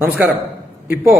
നമസ്കാരം. ഇപ്പോ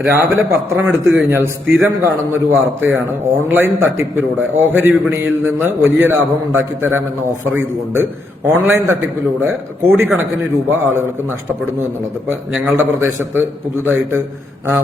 രാവിലെ പത്രം എടുത്തു കഴിഞ്ഞാൽ സ്ഥിരം കാണുന്ന ഒരു വാർത്തയാണ് ഓൺലൈൻ തട്ടിപ്പിലൂടെ ഓഹരി വിപണിയിൽ നിന്ന് വലിയ ലാഭം ഉണ്ടാക്കി തരാമെന്ന് ഓഫർ ചെയ്തുകൊണ്ട് ഓൺലൈൻ തട്ടിപ്പിലൂടെ കോടിക്കണക്കിന് രൂപ ആളുകൾക്ക് നഷ്ടപ്പെടുന്നു എന്നുള്ളത്. ഇപ്പൊ ഞങ്ങളുടെ പ്രദേശത്ത് പുതുതായിട്ട്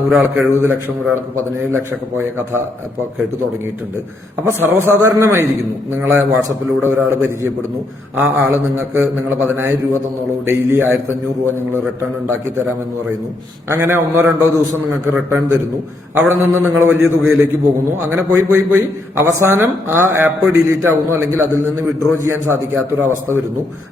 ഒരാൾക്ക് എഴുപത് ലക്ഷം ഒരാൾക്ക് പതിനേഴ് ലക്ഷമൊക്കെ പോയ കഥ ഇപ്പൊ കേട്ടു തുടങ്ങിയിട്ടുണ്ട്. അപ്പൊ സർവസാധാരണമായിരിക്കുന്നു. നിങ്ങളെ വാട്സപ്പിലൂടെ ഒരാൾ പരിചയപ്പെടുന്നു. ആ ആൾ നിങ്ങൾക്ക് നിങ്ങൾ പതിനായിരം രൂപ തന്നോളൂ. ഡെയിലി ആയിരത്തി അഞ്ഞൂറ് രൂപ ഞങ്ങൾ റിട്ടേൺ ഉണ്ടാക്കി തരാമെന്ന് പറയുന്നു. അങ്ങനെ ഒന്നോ രണ്ടോ ദിവസം നിങ്ങൾക്ക് റിട്ടേൺ തരുന്നു. അവിടെ നിന്ന് നിങ്ങൾ വലിയ തുകയിലേക്ക് പോകുന്നു. അങ്ങനെ പോയി പോയി പോയി. അവസാനം ആ ആപ്പ് ഡിലീറ്റ് ആകുന്നു അല്ലെങ്കിൽ അതിൽ നിന്ന് വിഡ്രോ ചെയ്യാൻ സാധിക്കാത്തൊരു അവസ്ഥ വരുന്നു.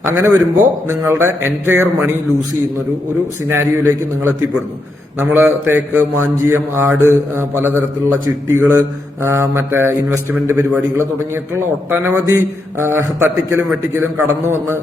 അങ്ങനെ വരുമ്പോൾ നിങ്ങളുടെ എന്റയർ മണി ലൂസ് ചെയ്യുന്ന ഒരു ഒരു സിനാരിയോയിലേക്ക് നിങ്ങൾ എത്തിപ്പെടുന്നു നമ്മൾ തേക്ക് മാഞ്ചിയം ആട് പലതരത്തിലുള്ള ചിട്ടികൾ ആ, മറ്റേ ഇൻവെസ്റ്റ്മെന്റ് പരിപാടികൾ തുടങ്ങിയിട്ടുള്ള ഒട്ടനവധി തട്ടിക്കലും വെട്ടിക്കലും കടന്നു വന്ന്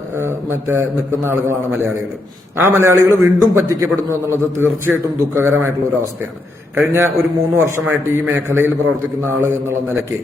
മറ്റേ നിൽക്കുന്ന ആളുകളാണ് മലയാളികൾ ആ മലയാളികൾ വീണ്ടും പറ്റിക്കപ്പെടുന്നു എന്നുള്ളത് തീർച്ചയായിട്ടും ദുഃഖകരമായിട്ടുള്ള ഒരു അവസ്ഥയാണ്. കഴിഞ്ഞ ഒരു മൂന്ന് വർഷമായിട്ട് ഈ മേഖലയിൽ പ്രവർത്തിക്കുന്ന ആൾ എന്നുള്ള നിലയ്ക്ക്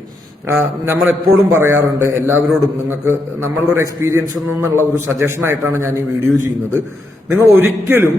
നമ്മൾ എപ്പോഴും പറയാറുണ്ട് എല്ലാവരോടും നിങ്ങൾക്ക് നമ്മളുടെ ഒരു എക്സ്പീരിയൻസിൽ നിന്നുള്ള ഒരു സജഷൻ ആയിട്ടാണ് ഞാൻ ഈ വീഡിയോ ചെയ്യുന്നത്. നിങ്ങൾ ഒരിക്കലും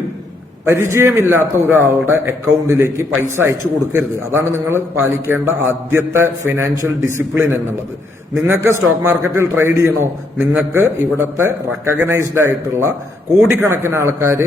പരിചയമില്ലാത്ത ഒരാളുടെ അക്കൗണ്ടിലേക്ക് പൈസ അയച്ചു കൊടുക്കരുത്. അതാണ് നിങ്ങൾ പാലിക്കേണ്ട ആദ്യത്തെ ഫിനാൻഷ്യൽ ഡിസിപ്ലിൻ എന്നുള്ളത്. നിങ്ങൾക്ക് സ്റ്റോക്ക് മാർക്കറ്റിൽ ട്രേഡ് ചെയ്യണോ? നിങ്ങൾക്ക് ഇവിടത്തെ റെക്കഗ്നൈസ്ഡ് ആയിട്ടുള്ള കോടിക്കണക്കിന് ആൾക്കാർ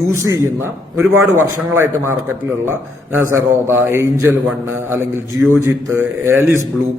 യൂസ് ചെയ്യുന്ന ഒരുപാട് വർഷങ്ങളായിട്ട് മാർക്കറ്റിലുള്ള സെറോബ ഏഞ്ചൽ വണ്ണ് അല്ലെങ്കിൽ ജിയോജിത്ത് ഏലിസ് ബ്ലൂ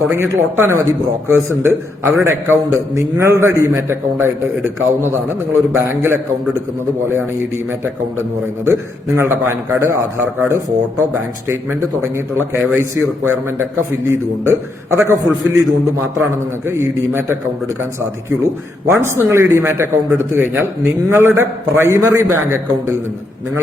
തുടങ്ങിയിട്ടുള്ള ഒട്ടനവധി ബ്രോക്കേഴ്സ് ഉണ്ട്. അവരുടെ അക്കൗണ്ട് നിങ്ങളുടെ ഡിമാറ്റ് അക്കൗണ്ട് ആയിട്ട് എടുക്കാവുന്നതാണ്. നിങ്ങൾ ഒരു ബാങ്കിൽ അക്കൗണ്ട് എടുക്കുന്നത് പോലെയാണ് ഈ ഡിമാറ്റ് അക്കൗണ്ട് എന്ന് പറയുന്നത്. നിങ്ങളുടെ PAN card Aadhaar card photo bank statement തുടങ്ങിയിട്ടുള്ള കെ വൈ സി റിക്വയർമെന്റ് ഒക്കെ ഫില്ല് ചെയ്തുകൊണ്ട് അതൊക്കെ ഫുൾഫിൽ ചെയ്തുകൊണ്ട് മാത്രമാണ് നിങ്ങൾക്ക് ഈ ഡിമാറ്റ് അക്കൗണ്ട് എടുക്കാൻ സാധിക്കുള്ളൂ വൺസ് നിങ്ങൾ ഈ ഡിമാറ്റ് അക്കൗണ്ട് എടുത്തു കഴിഞ്ഞാൽ നിങ്ങളുടെ പ്രൈമറി ബാങ്ക് അക്കൗണ്ടിൽ നിന്ന് നിങ്ങൾ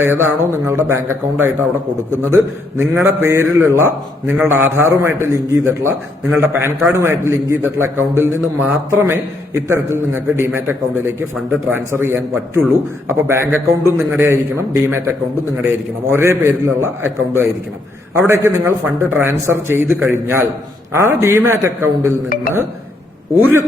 ഏതാണോ നിങ്ങളുടെ ബാങ്ക് അക്കൗണ്ട് ആയിട്ട് അവിടെ കൊടുക്കുന്നത് നിങ്ങളുടെ പേരിലുള്ള നിങ്ങളുടെ ആധാറുമായിട്ട് ലിങ്ക് ചെയ്തിട്ടുള്ള നിങ്ങളുടെ പാൻ കാർഡുമായിട്ട് ലിങ്ക് ചെയ്തിട്ടുള്ള അക്കൗണ്ടിൽ നിന്ന് മാത്രമേ ഇത്തരത്തിൽ നിങ്ങൾക്ക് ഡിമാറ്റ് അക്കൗണ്ടിലേക്ക് ഫണ്ട് ട്രാൻസ്ഫർ ചെയ്യാൻ പറ്റുള്ളൂ. അപ്പൊ ബാങ്ക് അക്കൗണ്ടും നിങ്ങളുടെ ആയിരിക്കണം ഡിമാറ്റ് അക്കൗണ്ടും നിങ്ങളുടെ ആയിരിക്കണം. ഒരേ പേരിലുള്ള അക്കൗണ്ടും ആയിരിക്കണം. അവിടേക്ക് നിങ്ങൾ ഫണ്ട് ട്രാൻസ്ഫർ ചെയ്ത് കഴിഞ്ഞാൽ ആ ഡിമാറ്റ് അക്കൗണ്ടിൽ നിന്ന് ഒരു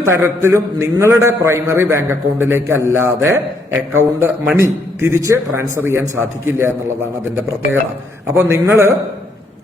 തരത്തിലും നിങ്ങളുടെ പ്രൈമറി ബാങ്ക് അക്കൗണ്ടിലേക്ക് അല്ലാതെ അക്കൗണ്ട് മണി തിരിച്ച് ട്രാൻസ്ഫർ ചെയ്യാൻ സാധിക്കില്ല എന്നുള്ളതാണ് അതിന്റെ പ്രത്യേകത. അപ്പൊ നിങ്ങൾ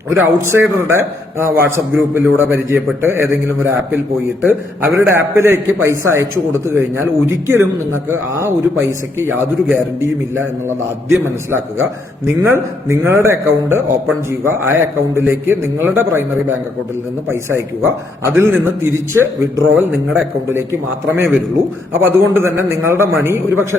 ഒരു ഔട്ട്സൈഡറുടെ വാട്സപ്പ് ഗ്രൂപ്പിലൂടെ പരിചയപ്പെട്ട് ഏതെങ്കിലും ഒരു ആപ്പിൽ പോയിട്ട് അവരുടെ ആപ്പിലേക്ക് പൈസ അയച്ചു കൊടുത്തു കഴിഞ്ഞാൽ ഒരിക്കലും നിങ്ങൾക്ക് ആ ഒരു പൈസയ്ക്ക് യാതൊരു ഗ്യാരണ്ടിയും ഇല്ല എന്നുള്ളത് ആദ്യം മനസ്സിലാക്കുക. നിങ്ങൾ നിങ്ങളുടെ അക്കൗണ്ട് ഓപ്പൺ ചെയ്യുക. ആ അക്കൗണ്ടിലേക്ക് നിങ്ങളുടെ പ്രൈമറി ബാങ്ക് അക്കൗണ്ടിൽ നിന്ന് പൈസ അയക്കുക. അതിൽ നിന്ന് തിരിച്ച് വിഡ്രോവൽ നിങ്ങളുടെ അക്കൗണ്ടിലേക്ക് മാത്രമേ വരുള്ളൂ. അപ്പൊ അതുകൊണ്ട് തന്നെ നിങ്ങളുടെ മണി ഒരുപക്ഷെ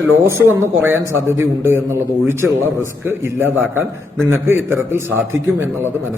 ലോസ് വന്ന് കുറയാൻ സാധ്യതയുണ്ട് എന്നുള്ളത് ഒഴിച്ചുള്ള റിസ്ക് ഇല്ലാതാക്കാൻ നിങ്ങൾക്ക് ഇത്തരത്തിൽ സാധിക്കും എന്നുള്ളത് മനസ്സിലാക്കുക.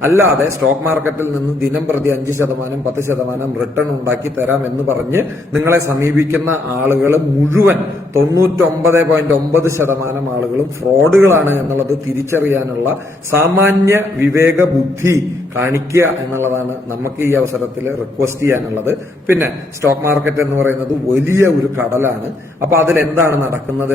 അല്ലാതെ സ്റ്റോക്ക് മാർക്കറ്റിൽ നിന്ന് ദിനം പ്രതി അഞ്ച് ശതമാനം പത്ത് ശതമാനം റിട്ടേൺ ഉണ്ടാക്കി തരാം എന്ന് പറഞ്ഞ് നിങ്ങളെ സമീപിക്കുന്ന ആളുകൾ മുഴുവൻ തൊണ്ണൂറ്റൊമ്പത് പോയിന്റ് ഒമ്പത് ശതമാനം ആളുകളും ഫ്രോഡുകളാണ് എന്നുള്ളത് തിരിച്ചറിയാനുള്ള സാമാന്യ വിവേക ബുദ്ധി കാണിക്കുക എന്നുള്ളതാണ് നമുക്ക് ഈ അവസരത്തിൽ റിക്വസ്റ്റ് ചെയ്യാനുള്ളത്. പിന്നെ സ്റ്റോക്ക് മാർക്കറ്റ് എന്ന് പറയുന്നത് വലിയ ഒരു കടലാണ്. അപ്പൊ അതിൽ എന്താണ് നടക്കുന്നത്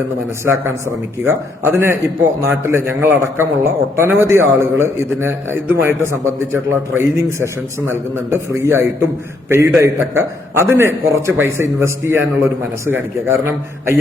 എന്ന് മനസ്സിലാക്കാൻ ശ്രമിക്കുക. അതിന് ഇപ്പോ നാട്ടിൽ ഞങ്ങളടക്കമുള്ള ഒട്ടനവധി ആളുകൾ ഇതിനെ ഇതുമായിട്ട് സംബന്ധിച്ചിട്ടുള്ള ട്രെയിനിങ് സെഷൻസ് നൽകുന്നുണ്ട്. ഫ്രീ ആയിട്ടും പെയ്ഡ് ആയിട്ടൊക്കെ. അതിന് കുറച്ച് പൈസ ഇൻവെസ്റ്റ് ചെയ്യാനുള്ള ഒരു മനസ്സ് കാണിക്കുക. കാരണം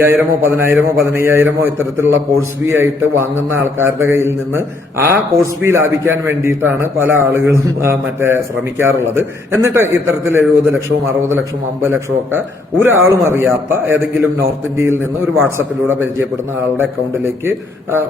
അയ്യായിരമോ പതിനായിരമോ പതിനയ്യായിരമോ ഇത്തരത്തിലുള്ള കോഴ്സ് ഫീ ആയിട്ട് വാങ്ങുന്ന ആൾക്കാരുടെ കയ്യിൽ നിന്ന് ആ കോഴ്സ് ഫീ ലാഭിക്കാൻ വേണ്ടിയിട്ടാണ് പല ആളുകളും മറ്റേ ശ്രമിക്കാറുള്ളത്. എന്നിട്ട് ഇത്തരത്തിൽ എഴുപത് ലക്ഷവും അറുപത് ലക്ഷവും അമ്പത് ലക്ഷവും ഒക്കെ ഒരാളും അറിയാത്ത ഏതെങ്കിലും നോർത്ത് ഇന്ത്യയിൽ നിന്ന് ഒരു വാട്സപ്പിലൂടെ പരിചയപ്പെടുന്ന ആളുടെ അക്കൗണ്ടിലേക്ക്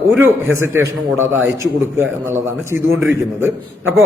ഒരു ഹെസിറ്റേഷനും കൂടാതെ അയച്ചു കൊടുക്കുക എന്നുള്ളതാണ് ചെയ്തുകൊണ്ടിരിക്കുന്നത്. അപ്പോ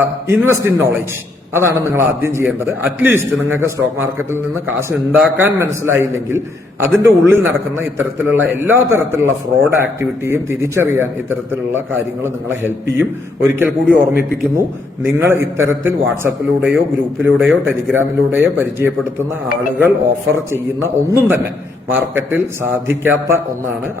ഇൻവെസ്റ്റ് ഇൻ നോളജ് അതാണ് നിങ്ങൾ ആദ്യം ചെയ്യേണ്ടത്. അറ്റ്ലീസ്റ്റ് നിങ്ങൾക്ക് സ്റ്റോക്ക് മാർക്കറ്റിൽ നിന്ന് കാശ് ഉണ്ടാക്കാൻ മനസ്സിലായില്ലെങ്കിൽ അതിന്റെ ഉള്ളിൽ നടക്കുന്ന ഇത്തരത്തിലുള്ള എല്ലാ തരത്തിലുള്ള ഫ്രോഡ് ആക്ടിവിറ്റിയും തിരിച്ചറിയാൻ ഇത്തരത്തിലുള്ള കാര്യങ്ങൾ നിങ്ങളെ ഹെൽപ്പ് ചെയ്യും. ഒരിക്കൽ കൂടി ഓർമ്മിപ്പിക്കുന്നു നിങ്ങൾ ഇത്തരത്തിൽ വാട്സപ്പിലൂടെയോ ഗ്രൂപ്പിലൂടെയോ ടെലിഗ്രാമിലൂടെയോ പരിചയപ്പെടുത്തുന്ന ആളുകൾ ഓഫർ ചെയ്യുന്ന ഒന്നും തന്നെ മാർക്കറ്റിൽ സാധിക്കാത്ത ഒന്നാണ്.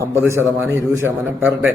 അമ്പത് ശതമാനം ഇരുപത് ശതമാനം പെർ ഡേ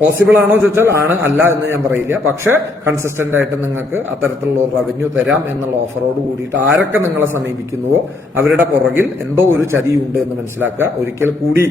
പോസിബിൾ ആണോ ചോദിച്ചാൽ ആണ് അല്ല എന്ന് ഞാൻ പറയില്ല. പക്ഷെ കൺസിസ്റ്റന്റ് ആയിട്ട് നിങ്ങൾക്ക് അത്തരത്തിലുള്ള റവന്യൂ തരാം എന്നുള്ള ഓഫറോട് കൂടിയിട്ട് ആരൊക്കെ നിങ്ങളെ സമീപിക്കുന്നുവോ അവരുടെ പുറകിൽ എന്തോ ഒരു ചതിയുണ്ട് എന്ന് മനസ്സിലാക്കുക. ഒരിക്കൽ കൂടി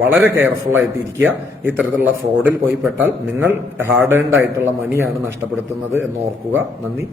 വളരെ കെയർഫുൾ ആയിട്ട് ഇരിക്കുക. ഇത്തരത്തിലുള്ള ഫ്രോഡിൽ പോയി പെട്ടാൽ നിങ്ങൾ ഹാർഡ് ഏൺഡ് ആയിട്ടുള്ള മണിയാണ് നഷ്ടപ്പെടുത്തുന്നത് എന്ന് ഓർക്കുക. നന്ദി